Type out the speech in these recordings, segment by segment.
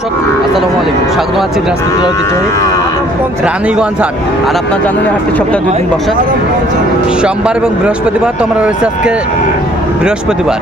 দর্শক, আসসালামু আলাইকুম। স্বাগত আছি রাজনীতি ঐতিহ্যবাহী রানীগঞ্জ হাট। আর আপনার জানেন হাটটি সপ্তাহে দুই দিন বসে। সোমবার এবং বৃহস্পতিবার তো আমরা রয়েছে আজকে বৃহস্পতিবার।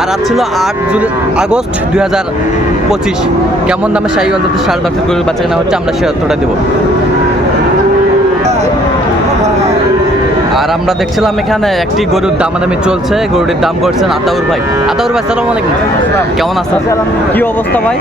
আর আজ ছিল আট জুলাই আগস্ট দুই হাজার পঁচিশ। কেমন দামে শাহী সাড়ে বাচ্চা গরুর বাচ্চা কেনা হচ্ছে আমরা সে অর্থটা দেবো। আর আমরা দেখছিলাম এখানে একটি গরুর দামাদামি চলছে গরুটির দাম করছেন আতাউর ভাই। আতাউর ভাই সালাম আলাইকুম। কেমন আছেন? কি অবস্থা ভাই?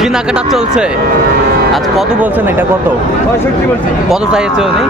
কেনাকাটা চলছে। আজ কত বলছেন এটা কত? কত চাইছে উনি?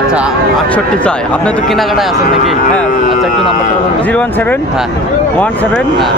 আচ্ছা আটষট্টি চাই। আপনি তো কেনাকাটায় আছেন নাকি? হ্যাঁ। আচ্ছা একটু নাম্বারটা বলুন। জিরো ওয়ান সেভেন হ্যাঁ। ওয়ান সেভেন হ্যাঁ।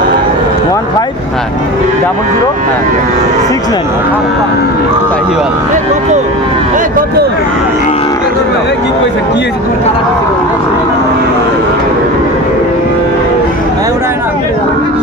ওয়ান ফাইভ হ্যাঁ। ডাবল জিরো হ্যাঁ। Six nine.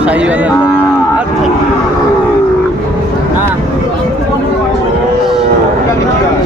শাহিওয়াল শাহিওয়ালের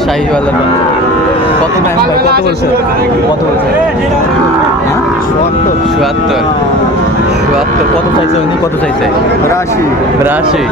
শাহিওয়ালের। কত টাইম ভাই? কত বলছে? কত বলছে? হ্যাঁ? চুয়াত্তর। চুয়াত্তর। কত চাইছে উনি? কত চাইছে? রাশি বিরাশি।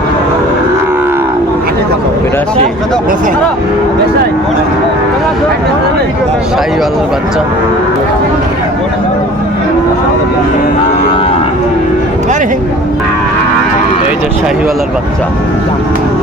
এই যে শাহিওয়ালার বাচ্চা।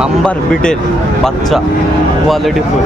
নাম্বার বিটের বাচ্চা। কোয়ালিটি ফুল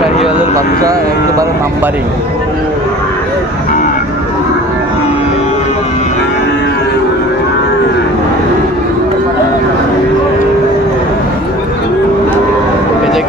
শাহিওয়ালের বাচ্চা একেবারে নাম্বারিং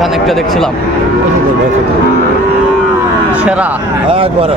একটা দেখছিলাম। সেরা। একবার।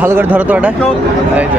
ভালো করে ধরো তো এটা। এই যে।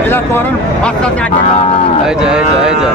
এই যে এই যে এই যে।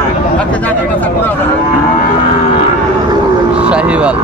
শাহিওয়াল।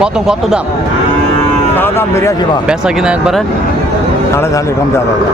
কত কত দাম? দাম বা। বেচা কিনা একবারে? সাড়ে সাড়ে কম দেওয়া যাবে।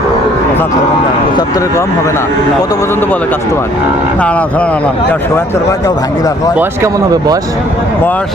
পঁচাত্তর কম দেওয়া পঁচাত্তরের কম হবে না? কত পর্যন্ত বলে কাস্টমার না না না না। কেউ সোয়াত্তর কেউ ভাঙ্গি রাখো বয়স কেমন হবে? বয়স? বয়স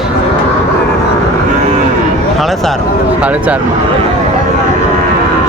সাড়ে চার সাড়ে চার মাস।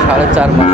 সাড়ে চার মাস।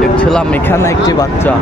দেখছিলাম এখানে একটি বাচ্চা।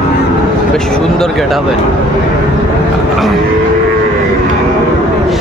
বেশ সুন্দর গেট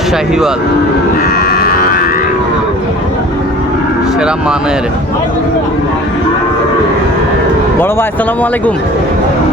শাহিওয়াল সেরা মানের। বড় ভাই আসসালামু আলাইকুম।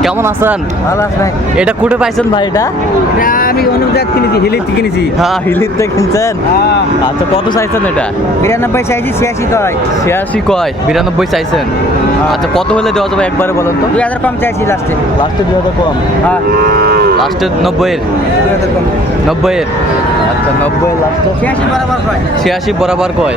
কেমন আছেন? ভালো আছে ভাই। এটা কুটে পাইছেন ভাই এটা? আমি অনুজাত কিনেছি হিলিত কিনেছি। হ্যাঁ হিলিতে কিনছেন? আচ্ছা কত চাইছেন এটা? বিরানব্বই চাইছি ছিয়াশি কয়। ছিয়াশি কয় বিরানব্বই চাইছেন? আচ্ছা কত হলে দেওয়া যাবে একবারে বলেন তো? দুই হাজার কম চাইছি লাস্টে। লাস্টে দুই হাজার কম? হ্যাঁ। লাস্টে নব্বইয়ের? নব্বইয়ের? আচ্ছা নব্বইয়ের লাস্টে? ছিয়াশি বরাবর কয়। ছিয়াশি বরাবর কয়।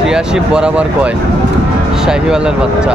ছিয়াশি বরাবর কয়। শাহিওয়ালের বাচ্চা।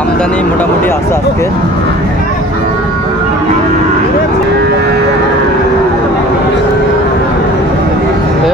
আমদানি মোটামুটি আছে আজকে।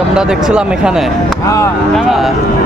আমরা দেখছিলাম এখানে। আহ,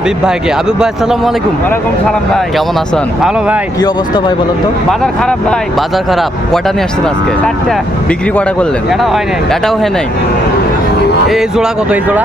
আবিব ভাইকে। আবিব ভাই আসসালামু আলাইকুম। ওয়ালাইকুম সালাম ভাই। কেমন আছেন? ভালো ভাই। কি অবস্থা ভাই বলেন তো? বাজার খারাপ ভাই। বাজার খারাপ। কয়টা নিয়ে আসছেন আজকে? চারটা। বিক্রি কয়টা করলেন? এটা হয় নাই। এটাও হয় নাই। এই জোড়া কত? এই জোড়া?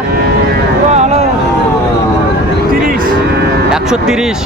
একশো তিরিশ।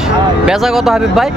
বেচা কত হাবিব ভাই?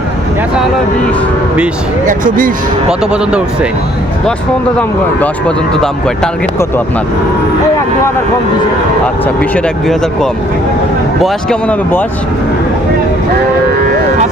বিশ। বিশ। একশো বিশ। কত পর্যন্ত উঠছে? দশ পর্যন্ত দাম কয়। দশ পর্যন্ত দাম কয়। টার্গেট কত আপনার? আচ্ছা বিশের এক দুই হাজার কম। বয়স কেমন হবে বয়স?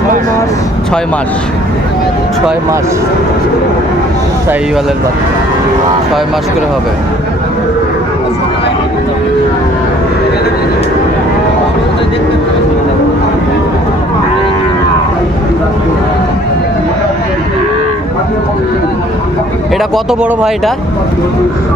ছয় মাস। ছয় মাস। ছয় মাস। সাইওয়ালের বাচ্চা। ছয় মাস করে হবে। এটা কত বড় ভাই এটা?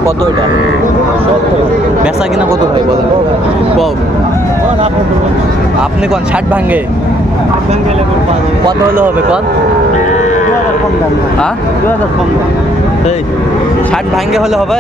কত এটা? বেচা কিনা কত ভাই বলেন? কও আপনি কোন, ষাট ভাঙ্গে? কত হলে হবে কন? হ্যাঁ? এই, ষাট ভাঙ্গে হলে হবে?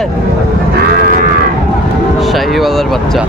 শাহিওয়ালার বাচ্চা।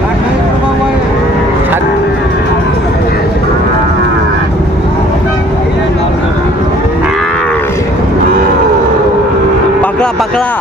পাকড়া পাকড়া।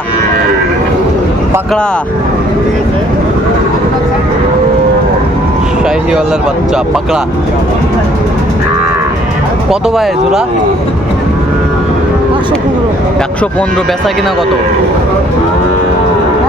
পাকড়া। শাহিওয়ালার বাচ্চা পাকড়া। কত ভাই জোড়া? একশো পনেরো। বেচা কিনা কত?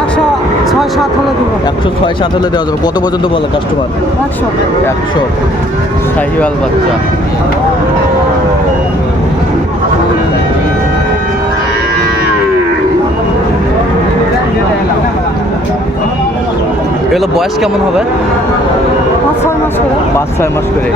একশো ছয় সাত হলে একশো ছয় সাত হলে দেওয়া যাবে। কত পর্যন্ত বলে কাস্টমার একশো। একশো। শাহিওয়াল বাচ্চা। এগুলো বয়স কেমন হবে? পাঁচ ছয় মাস করে। পাঁচ ছয় মাস করে।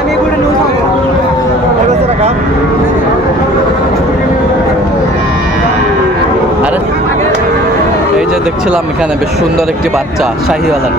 আমি এগুলো নিউজ আরে এই যে দেখছিলাম এখানে বেশ সুন্দর একটি বাচ্চা শাহিওয়ালার।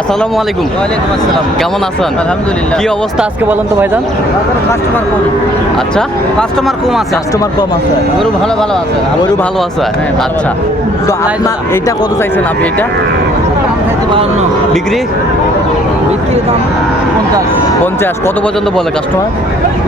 আসসালামু আলাইকুম। ওয়ালাইকুম আসসালাম। কেমন আছেন? আলহামদুলিল্লাহ। কি অবস্থা আজকে বলেন তো ভাইজান? কাস্টমার কম। আচ্ছা। কাস্টমার কম আছে। কাস্টমার কম আছে। গরু ভালো ভালো আছে। গরু ভালো আছে? হ্যাঁ, আচ্ছা। তো আপনার এটা কত চাইছেন আপনি এটা? বিক্রি? বিক্রির দাম পঞ্চাশ। পঞ্চাশ কত পর্যন্ত বলে কাস্টমার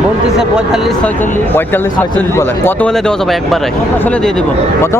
বলতেছে পঁয়তাল্লিশ ছয়চল্লিশ। পঁয়তাল্লিশ ছয়চল্লিশ বলে। কত হলে দেওয়া যাবে একবারে? পঞ্চাশ হলে দিয়ে দেবো। কত?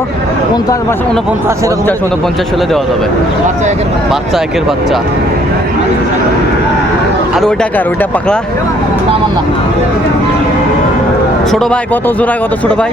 পঞ্চাশ বা উনপঞ্চাশ এরকম। পঞ্চাশ উনপঞ্চাশ হলে দেওয়া যাবে। বাচ্চা একের বাচ্চা। একের বাচ্চা। আর ওইটা কার? ওইটা পাকড়া? দাম আর না। ছোট ভাই কত জোড়া কত ছোট ভাই?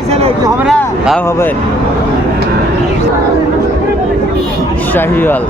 হবে না? হ্যাঁ হবে। শাহিওয়াল।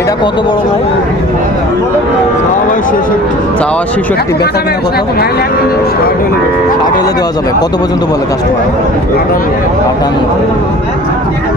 এটা কত বড় ভাই? চাওয়া ছেষট্টি, বেচা কিনা কত? ষাট হলে দেওয়া যাবে। কত পর্যন্ত বলে কাস্টমার আটান্ন।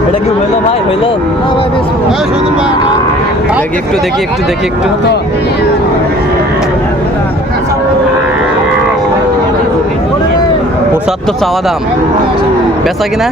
এটা কি হইল ভাই? হইল? দেখি একটু দেখি একটু দেখি একটু। পঁচাত্তর চাওয়া দাম। বেচা কিনা?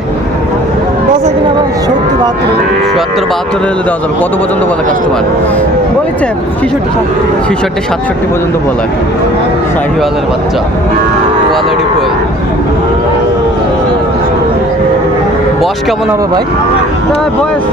বেচা কিনা সত্তর বাহাত্তর চুয়াত্তর বাহাত্তর হলে দেওয়া যাবে কত পর্যন্ত বলে কাস্টমার বলেছে ছিষট্টি ছেষট্টি সাতষট্টি পর্যন্ত বলে। শাহিওয়ালের বাচ্চা। কোয়ালিটি ফুল বয়স কেমন হবে ভাই? বয়স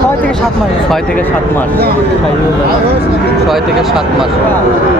ছয় থেকে সাত মাস। ছয় থেকে সাত মাস। ছয় থেকে সাত মাস।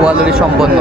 কোয়ালিটি সম্পন্ন।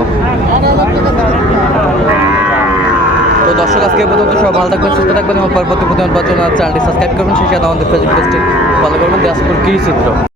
তো দর্শক, আজকে পর্যন্ত সব ভালো থাকবেন, সুস্থ থাকবেন এবং পরবর্তী পাওয়ার জন্য চ্যানেলটি সাবস্ক্রাইব করবেন সেই সাথে আমাদের ফেসবুক পেজটি ফলো করবেন। দিনাজপুর কি চিত্র?